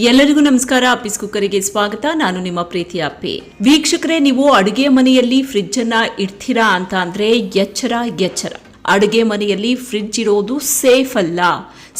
ಎಲ್ಲರಿಗೂ ನಮಸ್ಕಾರ. ಅಪ್ಪಿಸ್ ಕುಕ್ಕರಿಗೆ ಸ್ವಾಗತ. ನಾನು ನಿಮ್ಮ ಪ್ರೀತಿಯ ಅಪ್ಪಿ. ವೀಕ್ಷಕರೇ, ನೀವು ಅಡುಗೆ ಮನೆಯಲ್ಲಿ ಫ್ರಿಡ್ಜ್ ಅನ್ನ ಇಡ್ತೀರಾ ಅಂತ ಅಂದ್ರೆ ಎಚ್ಚರ ಎಚ್ಚರ. ಅಡುಗೆ ಮನೆಯಲ್ಲಿ ಫ್ರಿಡ್ಜ್ ಇರೋದು ಸೇಫ್ ಅಲ್ಲ.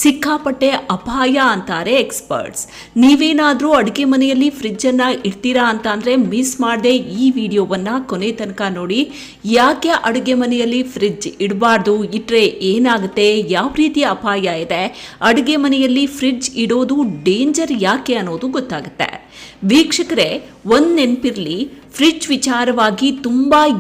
ಸಿಕ್ಕಾಪಟ್ಟೆ ಅಪಾಯ ಅಂತಾರೆ ಎಕ್ಸ್ಪರ್ಟ್ಸ್ ನೀವೇನಾದರೂ ಅಡುಗೆ ಮನೆಯಲ್ಲಿ ಫ್ರಿಡ್ಜನ್ನು ಇಡ್ತೀರಾ ಅಂತ ಅಂದರೆ ಮಿಸ್ ಮಾಡದೆ ಈ ವಿಡಿಯೋವನ್ನು ಕೊನೆ ತನಕ ನೋಡಿ. ಯಾಕೆ ಅಡುಗೆ ಮನೆಯಲ್ಲಿ ಫ್ರಿಡ್ಜ್ ಇಡಬಾರ್ದು? ಇಟ್ಟರೆ ಏನಾಗುತ್ತೆ? ಯಾವ ರೀತಿಯ ಅಪಾಯ ಇದೆ? ಅಡುಗೆ ಮನೆಯಲ್ಲಿ ಫ್ರಿಡ್ಜ್ ಇಡೋದು ಡೇಂಜರ್ ಯಾಕೆ ಅನ್ನೋದು ಗೊತ್ತಾಗುತ್ತೆ. ವೀಕ್ಷಕರೇ, ಒಂದು ನೆನಪಿರಲಿ, ಫ್ರಿಡ್ಜ್ ವಿಚಾರವಾಗಿ ತುಂಬ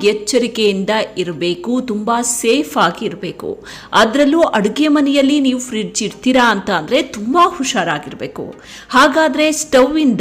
ಎಚ್ಚರಿಕೆಯಿಂದ ಇರಬೇಕು, ತುಂಬ ಸೇಫ್ ಆಗಿ ಇರಬೇಕು. ಅದರಲ್ಲೂ ಅಡುಗೆ ಮನೆಯಲ್ಲಿ ನೀವು ಫ್ರಿಡ್ಜ್ ಇಡ್ತೀರಾ ಅಂತ ಅಂದರೆ ತುಂಬ ಹುಷಾರಾಗಿರಬೇಕು. ಹಾಗಾದರೆ ಸ್ಟವ್ವಿಂದ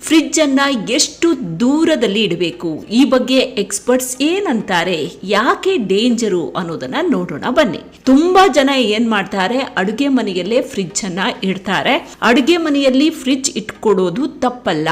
ಫ್ರಿಡ್ಜನ್ನು ಎಷ್ಟು ದೂರದಲ್ಲಿ ಇಡಬೇಕು? ಈ ಬಗ್ಗೆ ಎಕ್ಸ್ಪರ್ಟ್ಸ್ ಏನಂತಾರೆ? ಯಾಕೆ ಡೇಂಜರು ಅನ್ನೋದನ್ನು ನೋಡೋಣ ಬನ್ನಿ. ತುಂಬಾ ಜನ ಏನ್ ಮಾಡ್ತಾರೆ? ಅಡುಗೆ ಮನೆಯಲ್ಲೇ ಫ್ರಿಡ್ಜ್ ಅನ್ನ ಇಡ್ತಾರೆ. ಅಡುಗೆ ಮನೆಯಲ್ಲಿ ಫ್ರಿಜ್ ಇಟ್ಕೊಡೋದು ತಪ್ಪಲ್ಲ.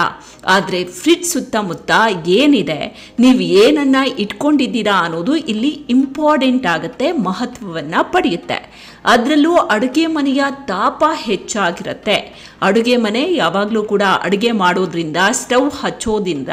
ಆದ್ರೆ ಫ್ರಿಜ್ ಸುತ್ತಮುತ್ತ ಏನಿದೆ? ನೀವು ಏನನ್ನ ಇಟ್ಕೊಂಡಿದ್ದೀರಾ ಅನ್ನೋದು ಇಲ್ಲಿ ಇಂಪಾರ್ಟೆಂಟ್ ಆಗುತ್ತೆ, ಮಹತ್ವವನ್ನ ಪಡೆಯುತ್ತೆ. ಅದರಲ್ಲೂ ಅಡುಗೆ ಮನೆಯ ತಾಪ ಹೆಚ್ಚಾಗಿರುತ್ತೆ. ಅಡುಗೆ ಮನೆ ಯಾವಾಗಲೂ ಕೂಡ ಅಡುಗೆ ಮಾಡೋದ್ರಿಂದ, ಸ್ಟವ್ ಹಚ್ಚೋದ್ರಿಂದ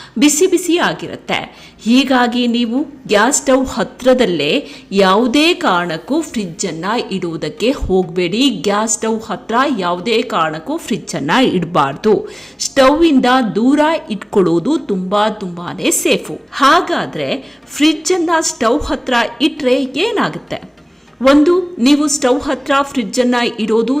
ಬಿಸಿ ಬಿಸಿ ಆಗಿರುತ್ತೆ. ಹೀಗಾಗಿ ನೀವು ಗ್ಯಾಸ್ ಸ್ಟವ್ ಹತ್ರದಲ್ಲೇ ಯಾವುದೇ ಕಾರಣಕ್ಕೂ ಫ್ರಿಜ್ಜನ್ನು ಇಡುವುದಕ್ಕೆ ಹೋಗಬೇಡಿ. ಗ್ಯಾಸ್ ಸ್ಟವ್ ಹತ್ರ ಯಾವುದೇ ಕಾರಣಕ್ಕೂ ಫ್ರಿಜ್ಜನ್ನು ಇಡಬಾರ್ದು. ಸ್ಟವ್ವಿಂದ ದೂರ ಇಟ್ಕೊಳ್ಳೋದು ತುಂಬ ತುಂಬಾ ಸೇಫು. ಹಾಗಾದರೆ ಫ್ರಿಜ್ಜನ್ನು ಸ್ಟವ್ ಹತ್ರ ಇಟ್ಟರೆ ಏನಾಗುತ್ತೆ? ಒಂದು, ನೀವು ಸ್ಟವ್ ಹತ್ರ ಫ್ರಿಜ್ಜನ್ನು ಇಡೋದು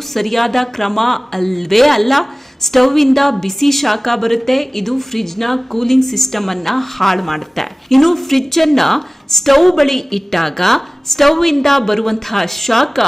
ಸರಿಯಾದ ಕ್ರಮ ಅಲ್ವೇ ಅಲ್ಲ. ಸ್ಟವ್ವಿಂದ ಬಿಸಿ ಶಾಖ ಬರುತ್ತೆ, ಇದು ಫ್ರಿಜ್ನ ಕೂಲಿಂಗ್ ಸಿಸ್ಟಮ್ ಅನ್ನ ಹಾಳು ಮಾಡುತ್ತೆ. ಇನ್ನು ಫ್ರಿಡ್ಜನ್ನು ಸ್ಟವ್ ಬಳಿ ಇಟ್ಟಾಗ ಸ್ಟವ್ ಇಂದ ಬರುವಂತಹ ಶಾಖ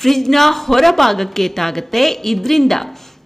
ಫ್ರಿಡ್ಜ್ನ ಹೊರಭಾಗಕ್ಕೆ ತಾಗುತ್ತೆ. ಇದರಿಂದ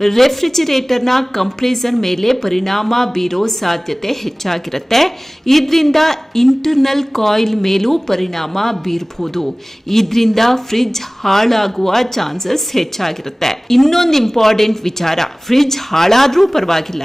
ರೆಫ್ರಿಜಿರೇಟರ್ನ ಕಂಪ್ರೆಸರ್ ಮೇಲೆ ಪರಿಣಾಮ ಬೀರೋ ಸಾಧ್ಯತೆ ಹೆಚ್ಚಾಗಿರುತ್ತೆ. ಇದರಿಂದ ಇಂಟರ್ನಲ್ ಕಾಯಿಲ್ ಮೇಲೂ ಪರಿಣಾಮ ಬೀರಬಹುದು ಇದರಿಂದ ಫ್ರಿಜ್ ಹಾಳಾಗುವ ಚಾನ್ಸಸ್ ಹೆಚ್ಚಾಗಿರುತ್ತೆ. ಇನ್ನೊಂದು ಇಂಪಾರ್ಟೆಂಟ್ ವಿಚಾರ ಫ್ರಿಜ್ ಹಾಳಾದರೂ ಪರವಾಗಿಲ್ಲ.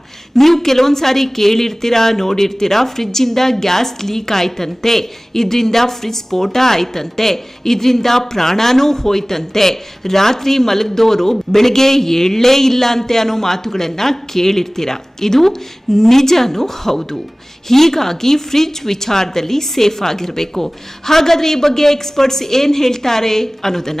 ನೀವು ಕೆಲವೊಂದು ಸಾರಿ ಕೇಳಿರ್ತೀರಾ, ನೋಡಿರ್ತೀರಾ ಫ್ರಿಜ್ಜಿಂದ ಗ್ಯಾಸ್ ಲೀಕ್ ಆಯ್ತಂತೆ, ಇದರಿಂದ ಫ್ರಿಜ್ ಸ್ಫೋಟ ಆಯ್ತಂತೆ, ಇದರಿಂದ ಪ್ರಾಣನೂ ಹೋಯ್ತಂತೆ. ರಾತ್ರಿ ಮಲಗ್ದೋರು ಬೆಳಗ್ಗೆ ಎಳ್ಳೇ ಇಲ್ಲ ಅಂತೆ ಅನ್ನೋ ಮಾತುಗಳನ್ನು ಕೇಳಿರ್ತೀರ? ಇದು ನಿಜನೂ ಹೌದು. ಹೀಗಾಗಿ ಫ್ರಿಜ್ ವಿಚಾರದಲ್ಲಿ ಸೇಫ್ ಆಗಿರಬೇಕು. ಹಾಗಾದ್ರೆ ಈ ಬಗ್ಗೆ ಎಕ್ಸ್ಪರ್ಟ್ಸ್ ಏನು ಹೇಳ್ತಾರೆ ಅನ್ನೋದನ್ನ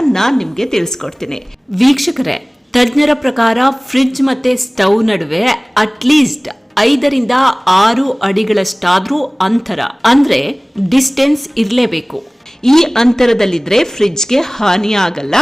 ನಾನು ನಿಮಗೆ ತಿಳಿಸ್ಕೊಡ್ತೀನಿ. ವೀಕ್ಷಕರೇ, ತಜ್ಞರ ಪ್ರಕಾರ ಫ್ರಿಜ್ ಮತ್ತೆ ಸ್ಟವ್ ನಡುವೆ ಅಟ್ಲೀಸ್ಟ್ ಐದರಿಂದ ಆರು ಅಡಿಗಳಷ್ಟಾದರೂ ಅಂತರ, ಅಂದ್ರೆ ಡಿಸ್ಟೆನ್ಸ್ ಇರಲೇಬೇಕು. ಈ ಅಂತರದಲ್ಲಿದ್ರೆ ಫ್ರಿಡ್ಜ್ಗೆ ಹಾನಿ ಆಗಲ್ಲ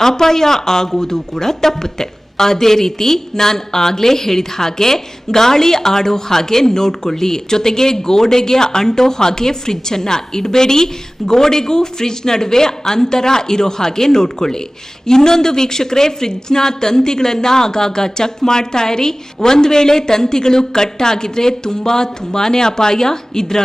ಅಪಾಯ ಆಗುವುದು ಕೂಡ ತಪ್ಪುತ್ತೆ. ಅದೇ ರೀತಿ ನಾನ್ ಆಗ್ಲೇ ಹೇಳಿದ ಹಾಗೆ ಗಾಳಿ ಆಡೋ ಹಾಗೆ ನೋಡ್ಕೊಳ್ಳಿ. ಜೊತೆಗೆ ಗೋಡೆಗೆ ಅಂಟೋ ಹಾಗೆ ಫ್ರಿಡ್ಜ್ ಅನ್ನ ಇಡಬೇಡಿ. ಗೋಡೆಗೂ ಫ್ರಿಡ್ಜ್ ನಡುವೆ ಅಂತರ ಇರೋ ಹಾಗೆ ನೋಡ್ಕೊಳ್ಳಿ. ಇನ್ನೊಂದು ವೀಕ್ಷಕರೇ ಫ್ರಿಡ್ಜ್ನ ತಂತಿಗಳನ್ನ ಆಗಾಗ ಚೆಕ್ ಮಾಡ್ತಾ ಇರಿ. ಒಂದ್ ವೇಳೆ ತಂತಿಗಳು ಕಟ್ ಆಗಿದ್ರೆ ತುಂಬಾ ತುಂಬಾನೇ ಅಪಾಯ. ಇದ್ರ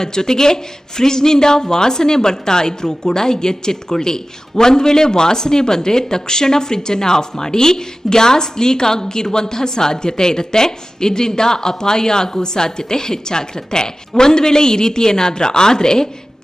ಜೊತೆಗೆ ಫ್ರಿಡ್ಜ್ನಿಂದ ವಾಸನೆ ಬರ್ತಾ ಇದ್ರೂ ಕೂಡ ಎಚ್ಚೆತ್ಕೊಳ್ಳಿ. ಒಂದ್ ವೇಳೆ ವಾಸನೆ ಬಂದ್ರೆ ತಕ್ಷಣ ಫ್ರಿಡ್ಜ್ ಅನ್ನ ಆಫ್ ಮಾಡಿ. ಗ್ಯಾಸ್ ಲೀಕ್ ಆಗಿರುವಂತಹ ಸಾಧ್ಯತೆ ಇರುತ್ತೆ. ಇದರಿಂದ ಅಪಾಯ ಆಗೋ ಸಾಧ್ಯತೆ ಹೆಚ್ಚಾಗಿರುತ್ತೆ. ಒಂದ್ ವೇಳೆ ಈ ರೀತಿ ಏನಾದ್ರೂ ಆದ್ರೆ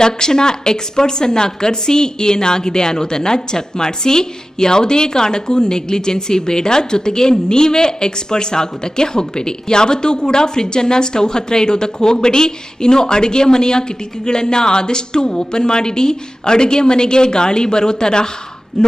ತಕ್ಷಣ ಎಕ್ಸ್ಪರ್ಟ್ಸ್ ಅನ್ನ ಕರೆಸಿ ಏನಾಗಿದೆ ಅನ್ನೋದನ್ನ ಚೆಕ್ ಮಾಡಿಸಿ. ಯಾವುದೇ ಕಾರಣಕ್ಕೂ ನೆಗ್ಲಿಜೆನ್ಸಿ ಬೇಡ. ಜೊತೆಗೆ ನೀವೇ ಎಕ್ಸ್ಪರ್ಟ್ಸ್ ಆಗೋದಕ್ಕೆ ಹೋಗಬೇಡಿ. ಯಾವತ್ತೂ ಕೂಡ ಫ್ರಿಡ್ಜ್ ಅನ್ನ ಸ್ಟವ್ ಹತ್ರ ಇಡೋದಕ್ಕೆ ಹೋಗಬೇಡಿ. ಇನ್ನು ಅಡುಗೆ ಮನೆಯ ಕಿಟಕಿಗಳನ್ನ ಆದಷ್ಟು ಓಪನ್ ಮಾಡಿಡಿ. ಅಡುಗೆ ಮನೆಗೆ ಗಾಳಿ ಬರೋ ತರ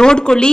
ನೋಡ್ಕೊಳ್ಳಿ.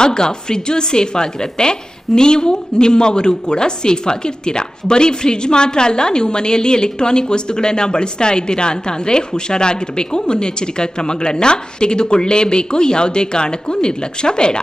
ಆಗ ಫ್ರಿಜ್ಜು ಸೇಫ್ ಆಗಿರುತ್ತೆ. ನೀವು ನಿಮ್ಮವರು ಕೂಡ ಸೇಫ್ ಆಗಿರ್ತೀರಾ? ಬರೀ ಫ್ರಿಡ್ಜ್ ಮಾತ್ರ ಅಲ್ಲ, ನೀವು ಮನೆಯಲ್ಲಿ ಎಲೆಕ್ಟ್ರಾನಿಕ್ ವಸ್ತುಗಳನ್ನ ಬಳಸ್ತಾ ಇದ್ದೀರಾ ಅಂತ ಅಂದ್ರೆ ಹುಷಾರಾಗಿರ್ಬೇಕು, ಮುನ್ನೆಚ್ಚರಿಕಾ ಕ್ರಮಗಳನ್ನ ತೆಗೆದುಕೊಳ್ಳೇಬೇಕು, ಯಾವುದೇ ಕಾರಣಕ್ಕೂ ನಿರ್ಲಕ್ಷ್ಯ ಬೇಡ.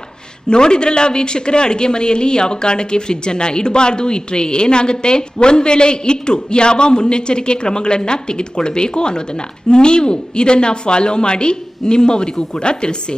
ನೋಡಿದ್ರಲ್ಲ ವೀಕ್ಷಕರೇ, ಅಡುಗೆ ಮನೆಯಲ್ಲಿ ಯಾವ ಕಾರಣಕ್ಕೆ ಫ್ರಿಡ್ಜ್ ಅನ್ನ ಇಡಬಾರ್ದು, ಇಟ್ರೆ ಏನಾಗುತ್ತೆ? ಒಂದ್ ವೇಳೆ ಇಟ್ಟು ಯಾವ ಮುನ್ನೆಚ್ಚರಿಕೆ ಕ್ರಮಗಳನ್ನ ತೆಗೆದುಕೊಳ್ಳಬೇಕು ಅನ್ನೋದನ್ನ. ನೀವು ಇದನ್ನ ಫಾಲೋ ಮಾಡಿ ನಿಮ್ಮವರಿಗೂ ಕೂಡ ತಿಳಿಸಿ.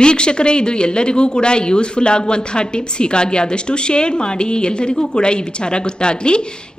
ವೀಕ್ಷಕರೇ, ಇದು ಎಲ್ಲರಿಗೂ ಕೂಡ ಯೂಸ್ಫುಲ್ ಆಗುವಂತಹ ಟಿಪ್ಸ್ ಹೀಗಾಗಿ ಆದಷ್ಟು ಶೇರ್ ಮಾಡಿ, ಎಲ್ಲರಿಗೂ ಕೂಡ ಈ ವಿಚಾರ ಗೊತ್ತಾಗ್ಲಿ.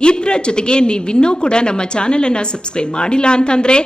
ಇದರ ಜೊತೆಗೆ ನೀವಿನ್ನೂ ಕೂಡ ನಮ್ಮ ಚಾನೆಲ್ ಅನ್ನ ಸಬ್ಸ್ಕ್ರೈಬ್ ಮಾಡಿಲ್ಲ ಅಂತಂದ್ರೆ,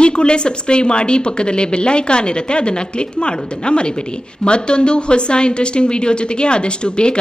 ಈ ಕೂಡಲೇ ಸಬ್ಸ್ಕ್ರೈಬ್ ಮಾಡಿ, ಪಕ್ಕದಲ್ಲೇ ಬೆಲ್ ಐಕಾನ್ ಇರುತ್ತೆ, ಅದನ್ನ ಕ್ಲಿಕ್ ಮಾಡೋದನ್ನ ಮರಿಬೇಡಿ. ಮತ್ತೊಂದು ಹೊಸ ಇಂಟ್ರೆಸ್ಟಿಂಗ್ ವಿಡಿಯೋ ಜೊತೆಗೆ ಆದಷ್ಟು ಬೇಗ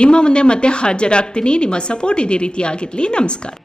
ನಿಮ್ಮ ಮುಂದೆ ಮತ್ತೆ ಹಾಜರಾಗ್ತೀನಿ. ನಿಮ್ಮ ಸಪೋರ್ಟ್ ಇದೇ ರೀತಿ ಆಗಿರ್ಲಿ ನಮಸ್ಕಾರ.